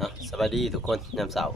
อะสวัสดีทุกคนยามเสาร์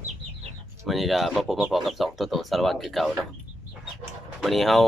วันนี้ก็มาพบมาพอกับสองตัวโตสารวัตรคือเก่าเนาะวันนี้เฮา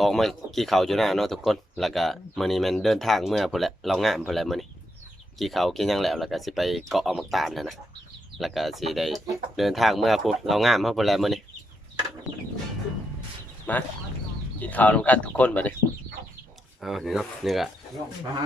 ออกมาขี่เขาอยู่หน้าเนาะทุกคน แล้วก็มื้อนี้มันเดินทางเมื่อพุ่นแหละเรางามพุ่นแหละมื้อนี้ขี่เขากินหยังแล้ว แล้วก็สิไปเกาะเอามักตาลนั่นะแล้วก็สิได้เดินทางเมื่อพุ่นเรางามเฮาพุ่นแหละมื้อนี้มากินข้าวนำกันทุกคนบัดนี้เอานี่เนาะนี่ก็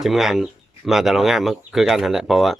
ทีมงาน มาแต่เรางานมันคือกันนั่นแหละเพราะว่า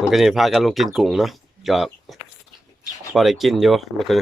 มันก็จะพากันลงกินกุ้งเนาะก็พอได้กินอยู่มันก็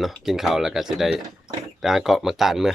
เนาะกินข้าวแล้วก็จะได้ไปหาเกาะมักตาลเมื่อ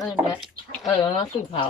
นั่นแหละเออแล้วขึ้นเขา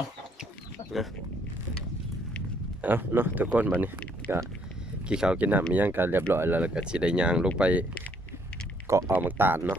เอาเนาะทุกคนบัดนี้ก็กินข้าวกินน้ำมีหยังกันเรียบร้อยแล้วแล้วก็สิได้ย่างลงไปเกาะเอามักตาลเนาะ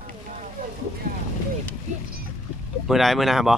มื้อใดมื้อหน้าบ่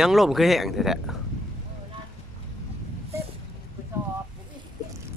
ยังลมคือแห้งแท้ๆ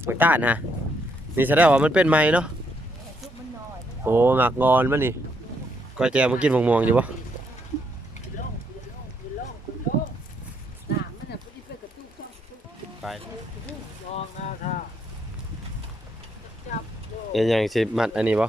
มักตาลฮะนี่แสดงว่ามันเป็นไม้เนาะโอ้หมักงอนมันนี่ก้อยแจมากินมะม่วงอยู่ปะไปเอ็นยังสิมัดอันนี้ปะ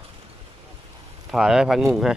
ผ่าได้พังงุ่งฮะ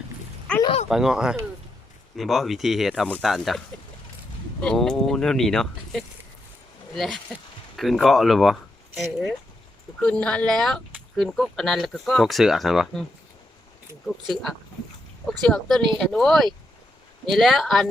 พังเงาะฮะนี่ปะวิธีเฮ็ดเอาหมักตาลจ้ะ โอ้แนวนี้เนาะแหละขึ้นเกาะเลยปะเออขึ้นหันแล้วขึ้นกกอันนั้นแล้วก็ก็กกเสือกกันปะกกเสือกกกเสือกตัวนี้อันโอ้ยนี่แล้วอัน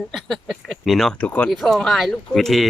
นี่เนาะทุกคนที่ฟองหายลูกคุณวิธี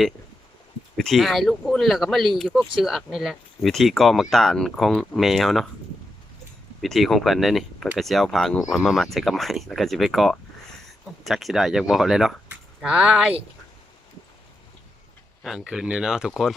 วิธีหายลูกคุณแล้วก็มาลีอยู่กกเสือกนี่แหละวิธีก่อหมักตาลของแมวเนาะวิธีของเพิ่นได้นี่เพิ่นก็สิเอาผ้างูมันมามัดใส่กับไม้แล้วก็สิไปเกาะจักสิได้จักบ่เลยเนาะได้ อ่านคืนนี่เนาะทุกคน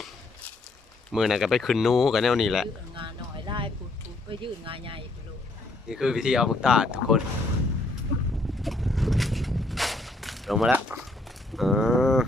มื้อนั้นก็ไปขึ้นหนูกันแนวนี้แหละ ยืดงานหน่อยได้ปุดปุดไปยืดงานใหญ่ไปเลยนี่คือวิธีเอาหมักตาลทุกคน ลงมาแล้วเออ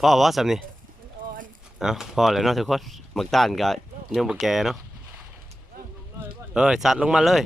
พ่อว่าสำนี่มันอ่อน เอาพอเลยเนาะทุกคนหมักต้านก็ยังบ่แก่เนาะ เอ้ยสัตว์ลงมาเลย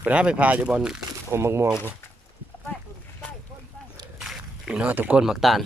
ไปหาไปพาอยู่บนหมมักม่วงพุ่นนี่เนาะทุกคนมักตาน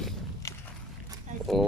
โอ้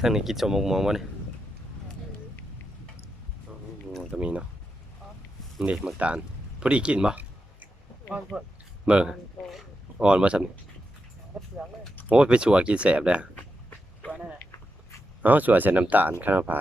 ทางนี้กินชมมักม่วงบ่เนี่ยอืมก็มีเนาะนี่มักตาลพอดีกินบ่ เพิ่นเบิ่งอ่อนบ่ซั่นนี่ก็เสือกเลยโอ้ยไปสัวกินแสบเด้อตัวนั่นแหละเอ้าสัวใส่น้ำตาลข้าวผา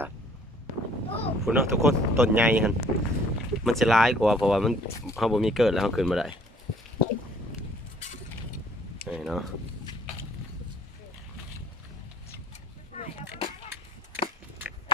พุ่นเนาะทุกคนต้นใหญ่หั่นมันสิร้ายกว่าเพราะว่ามันเฮาบ่มีเกิดแล้วเฮาขึ้นมาได้นี่เนาะ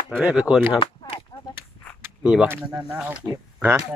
ไปแม่ไปคนครับ มีบ่นั่นนั่นนะเอาเก็บฮะแต่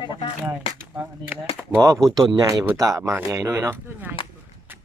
บางใหญ่บางอันนี้แหละบ่พูดต้นใหญ่พูดตะหมากใหญ่หน่อยเนาะ ตัวใหญ่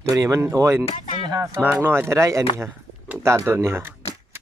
ตัวนี้มันโอ้ยสี่ห้าซองมากน้อยแต่ได้อันนี้ฮะตาลต้นนี้ฮะ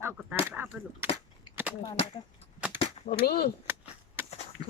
เอากระตาเอาไปลูกบ่มี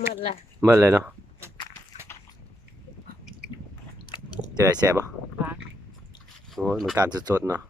หมดละเมื่อเลยเนาะจะได้แซ่บบ่โอ้ยมันการสดๆเนาะ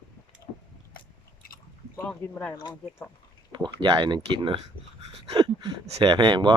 บ้องกินไม่ได้มองเจ็บท้องโอ้ยายนั่นกินเนาะ แซ่บแห้งบ่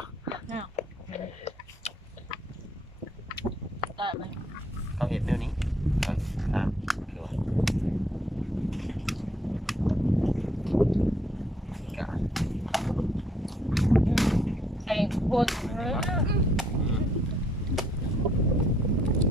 ได้ไหมเขาเห็นแนวนี้ครับคือว่าไอ้คน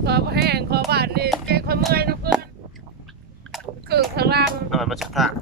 ขอแห้งขอหวานนี่เจ๊ขอเมื่อยนะเพื่อนครึ่งข้างล่างนอนมาชุดทาง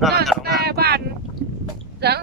นอนนั่มานจะลงแต่มาบ้านจัง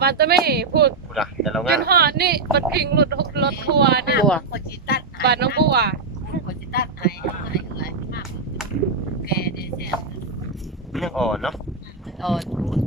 บ้านจะไม่พูดพูดอะแต่เราเป็งาน นหอดนี่มันพิงรถรถทัวร์นี่คนจิตัดบ้านน้องบัวคนจิตัดไอ้อะไรอะไรมากแกเดเซลเรื่องอ่อนเนาะโอ้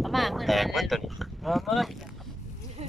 ประมาณเมื่อแตไหร่กมันตัวนี้เออมาเลย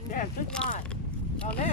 แดดสุดยอดเอาเลย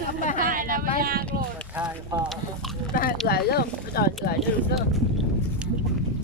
ทำไม่ได้แล้วไม่ยากโลดมาทายพอได้เอื่อยเริ่มไปต่อเอื่อยเริ่มเริ่ม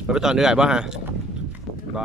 ไปไปตอนเหนื่อยบ่ฮะบ่อ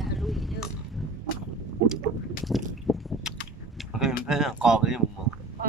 ย่าลุยเด้อ เพิ่นเพิ่อนกอกที่มึงมองไป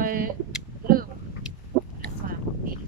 เริ่มฟังนิด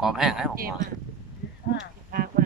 กรอบแห้งให้ผมเจ็บว่าอะพา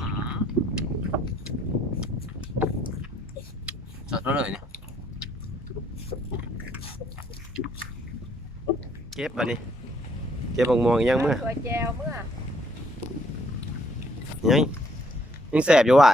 มาสดเลยเนี่ยเก็บอันนี้ เก็บบังมวงอีกยังเมื่อตัวแจวเมื่อ ยังยังแสบอยู่ว่ะ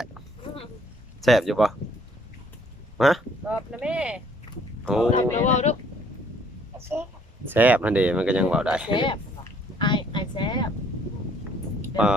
แสบอยู่ปะตอบนะแม่โอ้เอาไปเว่าเด้อแสบมันเดมันก็ยังเบาได้แซ่บไอ้ไอ้แซ่บอ่า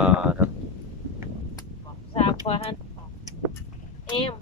สามกว่าหันเอ็ม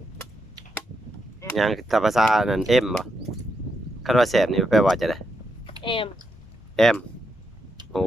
ยังตาภาษานั่นเอ็มบ่คันว่าแสบนี่แปลว่าจะได้เอ็มแอมโอ้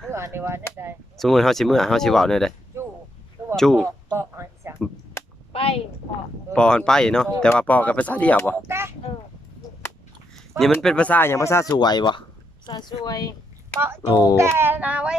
เมื่อในวันนี้ได้สมมุติเฮาสิมื้อเฮาสิเว้าเนี่ยได้ จู่ตัวจู่ปอกอันจ้ะไปพอปอหันไปเนาะแต่ว่าปอกับภาษาเดียวบ่เออนี่มันเป็นภาษาหยังภาษาสวยบ่สาสวยปอกจู่แกนะไว้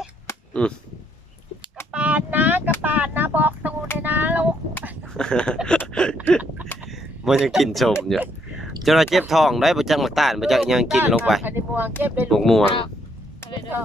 อืม กระปานนะกระปานนะบอกตูในนะลูกมันยังกินชมอยู่จนเราเจ็บท้องได้บ่จักมักตาลบ่จักยังกินลงไปอันนี้ม่วงเก็บได้หมกม่วงอะไรเด้อ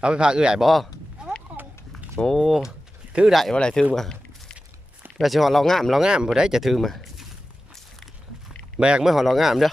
เอาไปพากเอื้อยบ่โอ้ถือได้บ่ได้ถือมาก็สิฮอดเรางามเรางามบ่ได้จะถือมาแบกไม่ฮอดเรางามเด้อ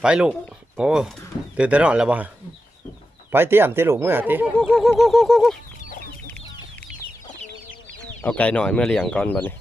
ไปลูก โอ้ตื่นแต่นอนแล้วบ่ฮะ ไปเตรียมติลูกเมื่อติเอาไก่หน่อยเมื่อเลี้ยงก่อนบัดนี้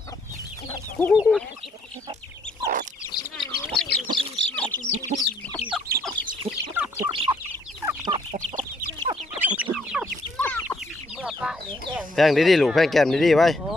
แทงดีๆลูกแพงแก้มดีๆไว้โอ้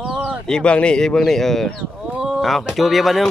อีกเบื้องนี่อีกเบื้องนี่เออโอ้เอาจูบอีกบัดหนึง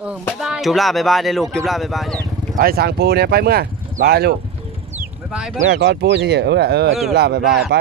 เออบ๊ายบายจุบล่าบายบายเลยลูกจุบล่าบายบายเลยไปสั่งปูเนี่ยไปเมื่อบายลูก บ๊ายบายเบิ้เมื่อก่อนปูเฉยๆเออเออจุบล่าบายบายไป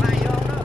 ไปยองเนาะ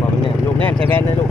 บอกมันเนี่ยลูกแนมใส่แว่นเลยลูก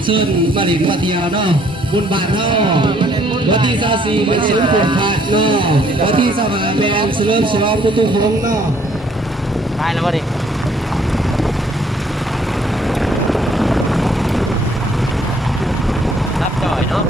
อ้าวซึ่งมาดินมาเที่ยวเนาะบุญบาทเนาะวันที่สาสี่เป็นสมผลพระเนาะวันที่สามเป็นเสริมฉลองประตูหงส์เนาะไปแล้วบ่ดิรับจ่อยเนาะ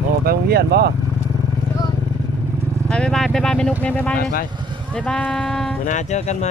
โอ้ไปโรงเรียนบ่ไปบ๊ายบายบ๊ายบายเมนุกเนี่ยบ๊ายบายเลยไปบ๊ายบายมื่อหนาเจอกันไหม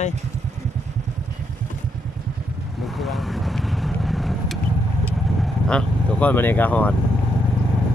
อะ ทุกคนมาในกาฮอด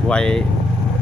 หวย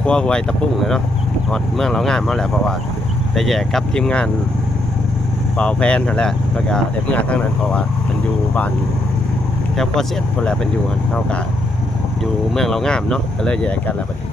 ครัวหวยตะปุ้งเลยเนาะฮอดเมืองเรางามมาแหละเพราะว่าได้แยกกับทีมงานเป่าแพนนั่นแหละแล้วก็ได้เมื่อทั้งนั้นเพราะว่าเป็นอยู่บ้านแถวโคเซ็ตคนแหละเป็นอยู่เท่ากับอยู่เมืองเรางามเนาะก็เลยแยกกันแล้วบัดนี้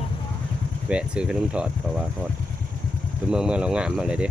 แวะซื้อขนมถอดเพราะว่าฮอดตัวเมืองเมืองเรางามมาเลยเด้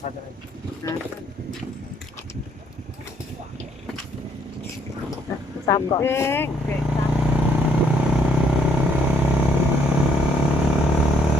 เอาจะได้ ซับก่อนเพ่งเพ่ง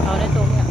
เอาได้ตัวเนี่ย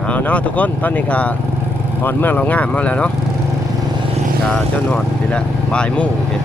เอาเนาะทุกคนตอนนี้ก็หอดเมืองเรางามมาแล้วเนาะก็จนหอดนี่แหละบ่ายโมงเห็น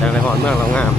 จังเลยหอดเมืองเรางาม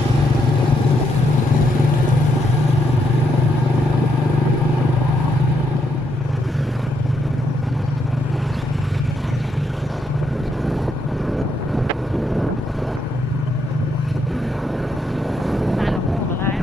ตาหลงหัวร้าย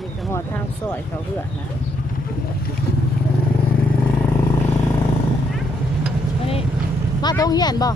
นี่จะหอดทาง ซอยเขาเหือนะอันนี้มาตรงเฮียนบ่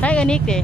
ไปกันนิกเด้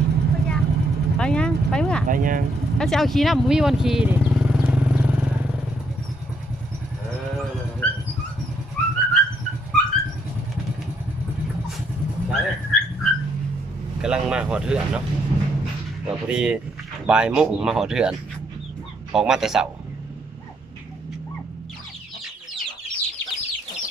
ไปยังไปเมื่อไปยังแล้วจะเอาขี่น้ำบ่มีวันขี่ดิกำลังมาหอดเถื่อนเนาะแล้วพอดีบ่ายโมงมาหอดเถื่อนออกมาแต่เสา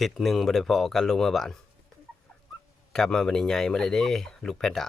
ติดหนึ่งบริพอกันลงมาบ้าน กลับมาบันใหญ่มาเลยเด้ ลูกแพนด้า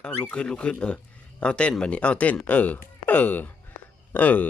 เอาลุกขึ้นลุกขึ้นเออเอาเต้นบันนี้ เอาเต้น เออ เออ เออ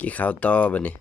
กี่ข้าวต่อบันนี้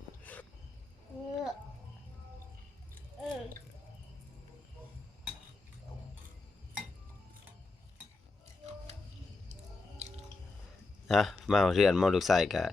ฮะมาเอเรือนมาลูกใส่กะ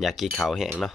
อยากกินเขาแห้งเนาะ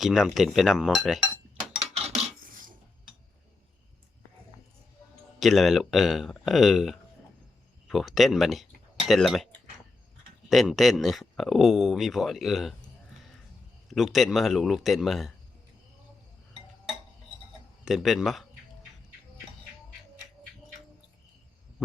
กินน้ำเต้นไปน้ำมอกเลยกินอะไรไหมลูกเออ เออโหเต้นบัดนี้ เต้นแล้วไหมเต้นเต้นเออโอ้มีพอเออ ลูกเต้นมาลูกลูกเต้นมาเต้นเป็นปะม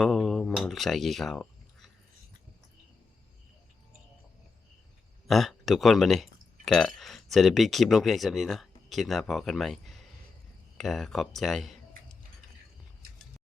โมลูกชายกี่ข้า วอะทุกคนบันนี้ก็จะได้ปิดคลิปลงเพียงจำนี้เนาะคลิปหน้าพอกันใหม่ก็ขอบใจ